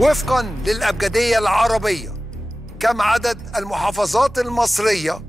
وفقا للأبجدية العربية كم عدد المحافظات المصرية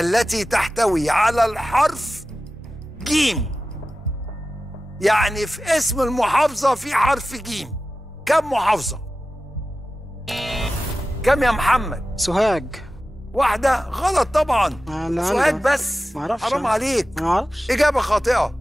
التي تحتوي على الحرف جيم؟ يعني في اسم المحافظة في حرف جيم. كم محافظة؟ كم يا محمد؟ سوهاج. واحدة؟ غلط طبعا. آه، لا. بس. معرفش حرام أنا. عليك. ما أعرفش. إجابة خاطئة.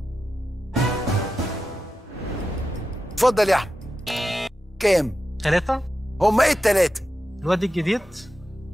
اتفضل يا أحمد. كام؟ ثلاثة هما إيه التلاتة؟ الوادي الجديد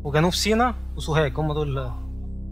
وجنوب سيناء وسوهاج هم دول.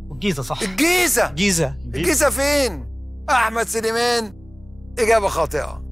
والجيزة صح؟ الجيزة! جيزة الجيزة فين؟ أحمد سليمان. إجابة خاطئة.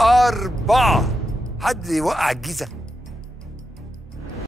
أربعة. حد يوقع الجيزة؟